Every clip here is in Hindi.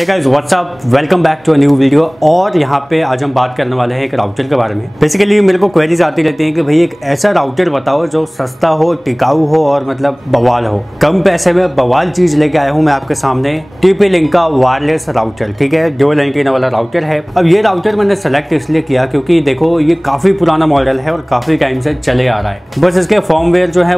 Hey guys what's up welcome back to a new video और यहाँ पे आज हम बात करने वाले हैं एक राउटर के बारे में। बेसिकली मेरे को क्वेरीज आती रहती हैं कि भाई, एक ऐसा राउटर बताओ जो सस्ता हो, टिकाऊ हो और मतलब बवाल हो। कम पैसे में बवाल चीज़ लेके आया हूँ मैं आपके सामने। टीपी लिंक का वायरलेस राउटर ठीक है? डुअल एंटीना वाला राउटर है। अब ये राउटर मैंने सेलेक्ट इसलिए किया क्योंकि देखो, ये काफ़ी पुराना मॉडल है और काफ़ी टाइम से चले आ रहा है। बस इसके फॉर्मवेयर जो है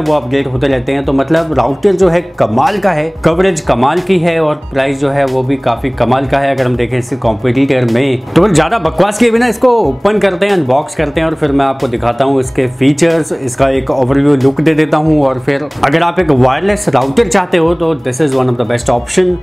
वो अपडेट होते रहते हैं। तो मतलब राउटर जो है कमाल का है कवरेज कमाल की है और प्राइस जो है वो भी काफ़ी कमाल का है, अगर हम देखें इसके कॉम्पिटिटर में। तो फिर ज़्यादा बकवास किए बिना इसको ओपन करते हैं अनबॉक्स करते हैं, और फिर मैं आपको दिखाता हूँ इसके फीचर्स इसका एक ओवरव्यू लुक दे देता हूँ, और फिर अगर आप एक वायरलेस राउटर चाहते हो तो this is one of the best option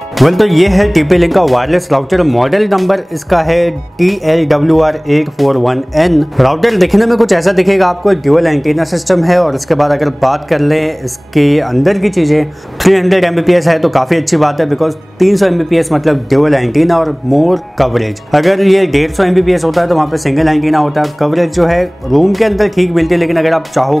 well तो ये है टीपी लिंक का वायरलेस राउटर मॉडल नंबर इसका है T L W R eight four one N router दिखने में कुछ ऐसा दिखेगा, आपको ड्यूअल एंटीना सिस्टम है और इसके बाद अगर बात कर लें इसके अंदर की चीज़ें 300 हंड्रेड है तो काफ़ी अच्छी बात है बिकॉज़ 300 सौ मतलब ड्यूअल एंटीना और मोर कवरेज अगर ये डेढ़ सौ होता है तो वहाँ पे सिंगल एंटीना होता है। कवरेज जो है रूम के अंदर ठीक मिलती है, लेकिन अगर आप चाहो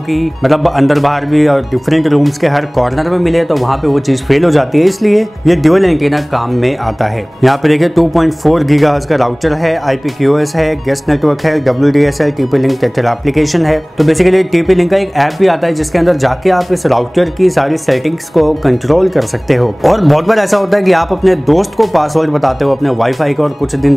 कि मतलब अंदर बाहर भी और डिफरेंट रूम्स के हर कॉर्नर में मिले तो वहाँ पे वो चीज़ फेल हो जाती है। इसलिए ये ड्यूअल एंटीना काम में आता है। यहाँ पे देखिए 2.4 पॉइंट का राउटर है आईपीक्यूएस है गेस्ट नेटवर्क है डब्ल्यू डी एस है टीपी लिंक टेक्टर एप्लीकेशन है। तो बेसिकली टीपी लिंक का एक ऐप भी आता है, जिसके अंदर जाके आप इस राउटर की सारी सेटिंग्स को कंट्रोल कर सकते हो। और बहुत बार ऐसा होता है कि आप अपने दोस्त को पासवर्ड बताते हो अपने वाईफाई को और कुछ दिन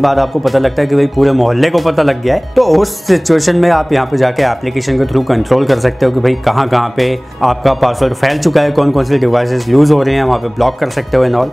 बाद आपको पता लगता है कि भाई पूरे मोहल्ले को पता लग गया है तो उस सिचुएशन में आप यहाँ पे जाके एप्लीकेशन के थ्रू कंट्रोल कर सकते हो कि भाई कहाँ कहाँ पे आपका पासवर्ड फैल चुका है कौन कौन से डिवाइसेस यूज़ हो रहे हैं, वहाँ पे ब्लॉक कर सकते हो एंड ऑल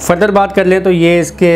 फर्दर बात कर ले तो ये इसके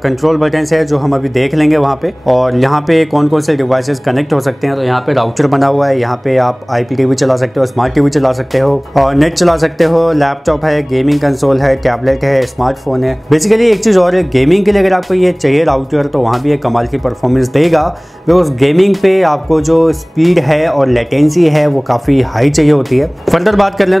कंट्रोल बटन है जो हम अभी देख लेंगे वहाँ पे और यहाँ पे कौन कौन से डिवाइसेस कनेक्ट हो सकते हैं तो यहाँ पे राउटर बना हुआ है, यहाँ पे आप आई टीवी चला सकते हो स्मार्ट टीवी चला सकते हो और नेट चला सकते हो लैपटॉप है गेमिंग कंसोल है टैबलेट है स्मार्टफ़ोन है। बेसिकली एक चीज़ और है गेमिंग के लिए अगर आपको ये चाहिए राउटर तो वहाँ भी एक कमाल की परफॉर्मेंस देगा। बिकॉज़ गेमिंग पे आपको जो स्पीड है और लेटेंसी है, वो काफ़ी हाई चाहिए होती है। फर्दर बात कर लें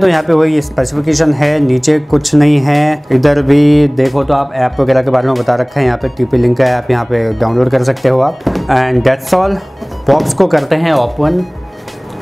तो यहाँ पे वही स्पेसिफिकेशन है, नीचे कुछ नहीं है। इधर भी देखो तो आप ऐप वगैरह के बारे में बता रखा है, यहाँ पे टीपी लिंक का ऐप यहाँ पे डाउनलोड कर सकते हो आप। एंड डेट्स ऑल बॉक्स को करते हैं ओपन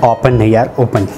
ओपन नहीं यार ओपन।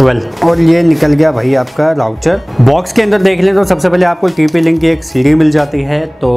वेल well, और ये निकल गया भाई आपका राउचर बॉक्स के अंदर देख लें तो सबसे पहले आपको टीपी लिंक की एक सीडी मिल जाती है तो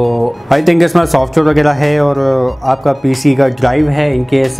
आई थिंक इसमें सॉफ्टवेयर वगैरह है और आपका पीसी का ड्राइव है इनकेस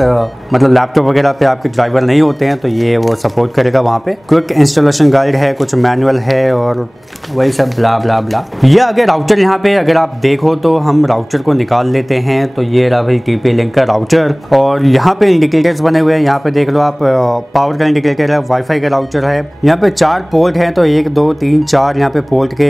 मतलब लैपटॉप वगैरह पे आपके ड्राइवर नहीं होते हैं तो ये वो सपोर्ट करेगा वहाँ पे। क्विक इंस्टॉलेशन गाइड है कुछ मैनुअल है और वही सब ब्ला ब्ला ब्ला ये अगर राउटर यहाँ पे अगर आप देखो तो हम राउटर को निकाल लेते हैं तो ये रहा भाई टीपी लिंक का राउटर और यहाँ पे इंडिकेटर्स बने हुए हैं यहाँ पे देख लो आप पावर का इंडिकेटर है वाईफाई का राउटर है। यहाँ पे चार पोर्ट हैं तो एक, दो, तीन, चार यहाँ पे पोर्ट के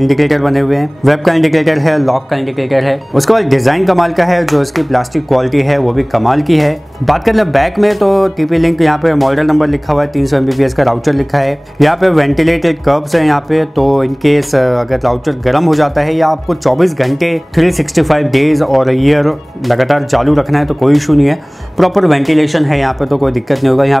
इंडिकेटर बने हुए हैं। वेब का इंडिकेटर है लॉक का इंडिकेटर है। उसके बाद डिज़ाइन कमाल का है, जो इसकी प्लास्टिक क्वालिटी है, वो भी कमाल की है। बात कर ले बैक में तो टीपी लिंक यहाँ पे मॉडल नंबर लिखा हुआ है, तीन सौ का राउटर लिखा है। यहाँ पे वेंटिलेटेड कर्ब्स है यहाँ पे तो इनकेस अगर राउटर गर्म हो जाता है या आपको 24 घंटे 365 डेज़ और ईयर लगातार चालू रखना है तो कोई इशू नहीं है। प्रॉपर वेंटिलेशन है यहाँ पे तो कोई दिक्कत नहीं होगा। यहाँ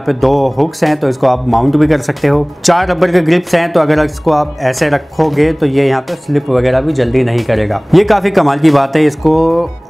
पे दो हुक्स हैं तो इसको आप माउंट भी कर सकते हो। चार रबर के ग्रिप्स हैं तो अगर इसको आप ऐसे रखोगे तो ये यहाँ पे स्लिप वगैरह भी जल्दी नहीं करेगा। ये काफ़ी कमाल की बात है, इसको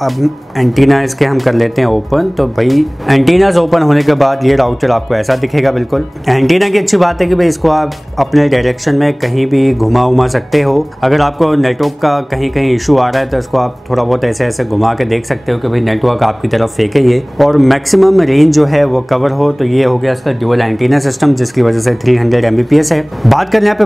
अब एंटीना इसके हम कर लेते हैं ओपन तो भाई एंटीनाज ओपन होने के बाद ये राउटर आपको ऐसा दिखेगा बिल्कुल। एंटीना की अच्छी बात है कि भाई, इसको आप अपने डायरेक्शन में कहीं भी घुमा उमा सकते हो। अगर आपको नेटवर्क का कहीं कहीं इशू आ रहा है तो इसको आप थोड़ा बहुत ऐसे ऐसे घुमा के देख सकते हो कि भाई नेटवर्क आपकी तरफ़ फेंके ये। और मैक्सिमम रेंज जो है, वो कवर हो तो ये हो गया इसका ड्यूअल एंटीना सिस्टम जिसकी वजह से 300 हंड्रेड है। बात करें यहाँ पे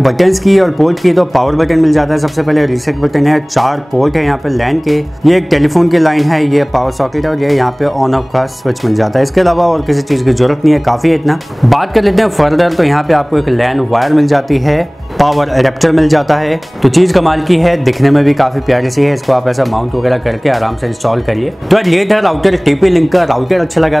बटन की और पोर्ट की तो पावर बटन मिल जाता है। सबसे पहले रिसेट बटन है, चार पोर्ट है यहाँ पे लैंड के। ये एक टेलीफोन की लाइन है, ये पावर सॉकेट है और ये यहाँ पे ऑन ऑफ़ का स्विच मिल जाता है। इसके अलावा और किसी चीज़ की ज़रूरत नहीं है, काफ़ी है इतना। बात कर लेते हैं फर्दर तो यहाँ पे आपको एक लैन वायर मिल जाती है। पावर एडेप्टर मिल जाता है। तो चीज़ कमाल की है, दिखने में भी काफ़ी प्यारी सी है। इसको आप ऐसा माउंट वगैरह करके आराम से इंस्टॉल करिए। तो ये था राउटर, टीपी लिंक का राउटर अच्छा लगा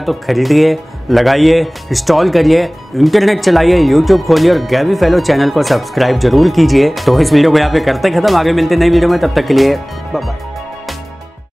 तो खरीदिए, लगाइए, इंस्टॉल करिए, इंटरनेट चलाइए यूट्यूब खोलिए और गैवी फेलो चैनल को सब्सक्राइब ज़रूर कीजिए। तो इस वीडियो को यहाँ पे करते खत्म, आगे मिलते नई वीडियो में, तब तक के लिए बाय